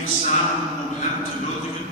ons samen om hem te huldigen,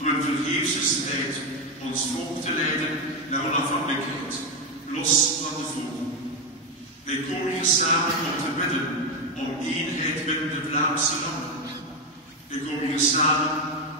om een vergeefse strijd ons volk te leiden naar onafhankelijkheid, los van de volken. Wij komen hier samen om te bidden om eenheid binnen de Vlaamse landen. Wij komen hier samen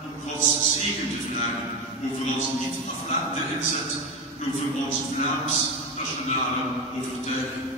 om Gods zegen te vragen over ons niet-aflatende inzet en over onze Vlaams-nationale overtuiging.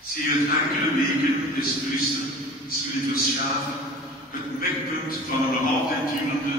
Zie het enkele weken is priester, Slieter Schaven het mikpunt van een nog altijd durende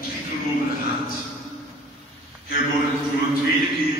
tricolore haat. Hij wordt voor een tweede keer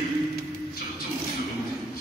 ter dood veroordeeld.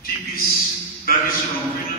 Typisch Belgische rancune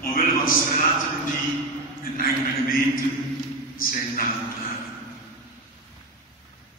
omwille van straten die in enkele gemeenten zijn naam dragen.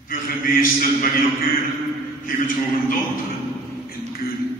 Burgemeester Mario Keulen heeft het horen donderen in Keulen.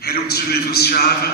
Hij noemt zijn liever Schaven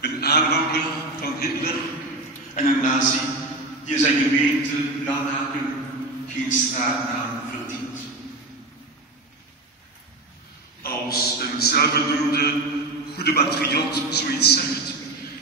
een aanhanger van Hitler en een nazi die zijn gemeente Lanhaken geen straatnaam verdient. Als een zelfbedoelde goede patriot zoiets zegt,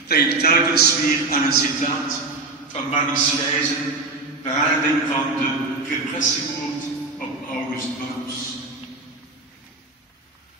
denk ik telkens weer aan een citaat van Barney Schijzen, behaalding van de repressiemoord op August Bouws.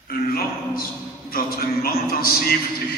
Een land dat een man van 70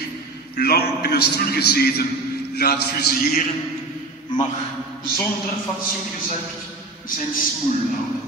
lang in een stoel gezeten laat fusilleren, mag zonder fatsoen gezegd zijn smoel houden.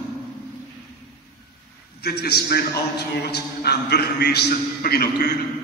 Dit is mijn antwoord aan burgemeester Marino Keulen,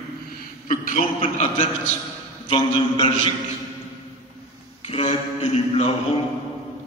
bekrompen adept van de Belgique. Kruip in uw blauw hol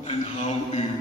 en hou uw